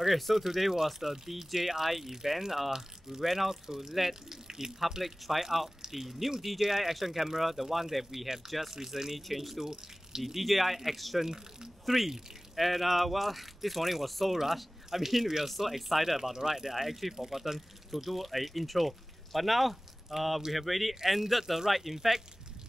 Okay, so today was the DJI event. Uh, we went out to let the public try out the new DJI action camera, the one that we have just recently changed to the DJI Action 3. And uh, well, this morning was so rushed. I mean, we are so excited about the ride that I actually forgotten to do a intro. But now, uh, we have already ended the ride in fact,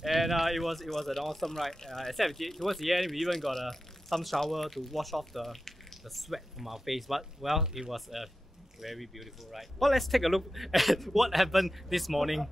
and uh, it was it was an awesome ride. Uh, except towards the end, we even got uh, some shower to wash off the the sweat from our face. But well, it was a very beautiful ride. Well, let's take a look at what happened this morning.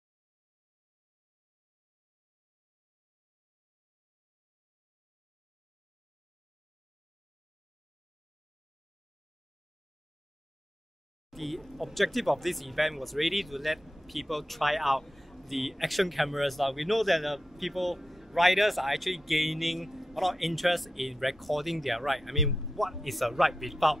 The objective of this event was really to let people try out the action cameras. Now we know that the people riders are actually gaining a lot of interest in recording their ride. I mean, what is a ride without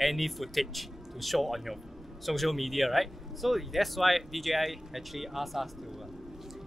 any footage to show on your social media, right? So that's why DJI actually asked us to, uh,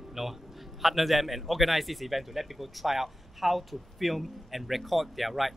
you know, partner them and organize this event to let people try out how to film and record their ride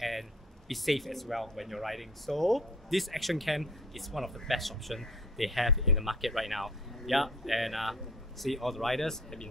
and be safe as well when you're riding. So this action cam is one of the best options they have in the market right now. Yeah, and uh, see all the riders have been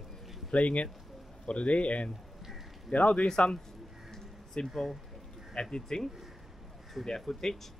playing it for today and they're now doing some simple editing to their footage.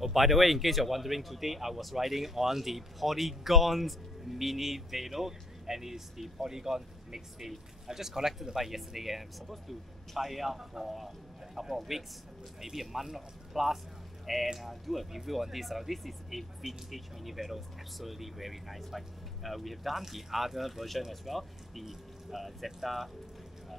Oh, by the way, in case you're wondering, today I was riding on the Polygon Mini Velo and it's the Polygon Mixte. I just collected the bike yesterday and I'm supposed to try it out for a couple of weeks, maybe a month plus and uh, do a review on this. Uh, this is a vintage Mini it's absolutely very nice bike. Uh, we have done the other version as well, the uh, Zeta uh,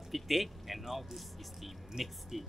Fit Day and now this is the Mixte.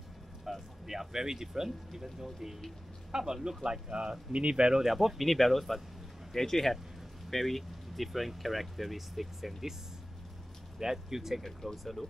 Uh, they are very different even though they kind of look like uh, Mini Velo. They are both Mini Velos but they actually have very different characteristics and this let you take a closer look.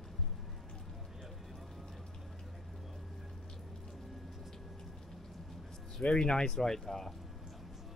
It's very nice ride. Uh,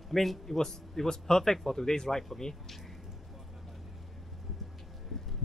I mean, it was it was perfect for today's ride for me.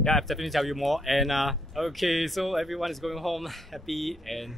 Yeah, I'll definitely tell you more. And uh, okay, so everyone is going home happy and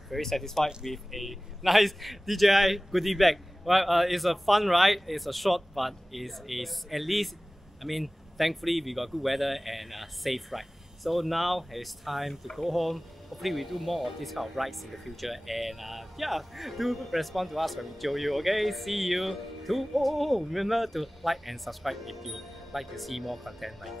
very satisfied with a nice DJI goodie bag. Well, uh, it's a fun ride. It's a short, but it's, it's at least, I mean, thankfully we got good weather and a safe ride. So now it's time to go home. Hopefully we do more of these kind of rides in the future. And uh, yeah, do respond to us when we show you. Okay, see you. To oh, oh, oh, remember to like and subscribe if you like to see more content like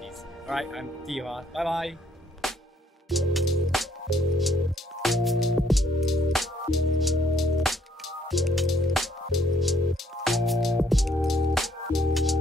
this. Alright, I'm Tihua. Bye bye.